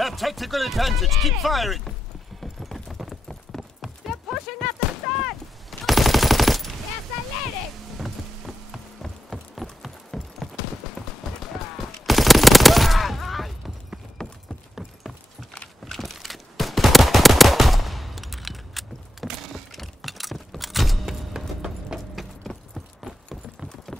have tactical advantage. Keep firing.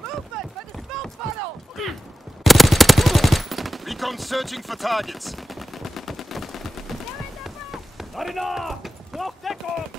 Movement for the smoke funnel! Recon searching for targets. They're in the back! Marina! Noch Deckung!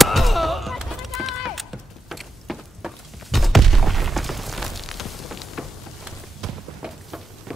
We're gonna die!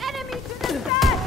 Enemy to the left!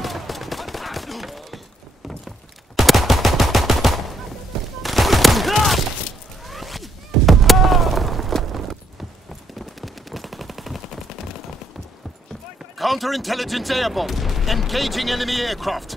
Counterintelligence airborne. Engaging enemy aircraft.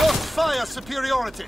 Lost fire superiority.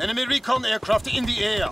Enemy recon aircraft in the air.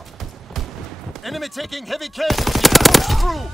Enemy taking heavy casualties. Push.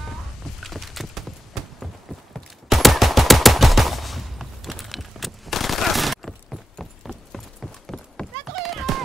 Da drüben!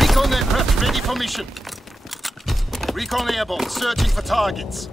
Recon aircraft ready. Recon airborne searching for targets.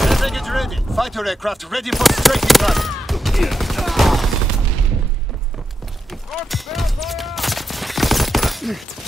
Air ready. Fighter aircraft ready for strafing run. He's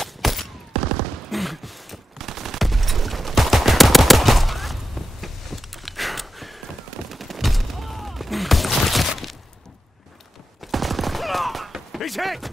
hit!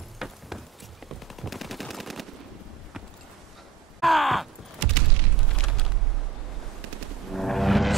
Ah.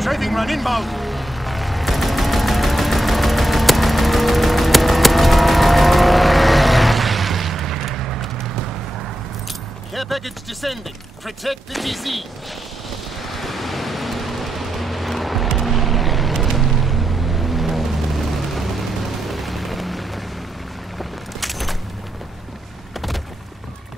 Strafing run inbound. Care package descending. Protect the GZ.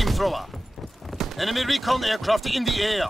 Flamethrower. Enemy recon aircraft in the air.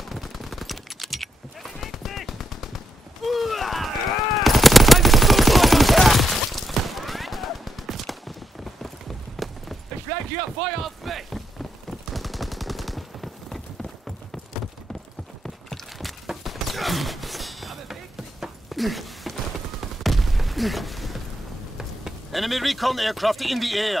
Enemy recon aircraft in the air.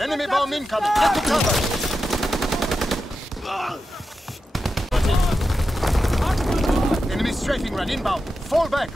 Enemy bomb incoming. Get to cover. Enemy strafing run inbound. Fall back.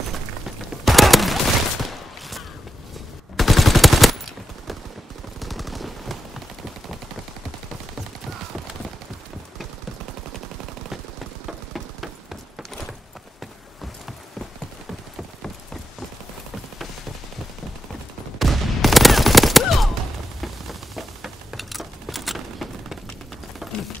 Brauche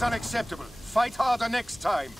is unacceptable. Fight harder next time.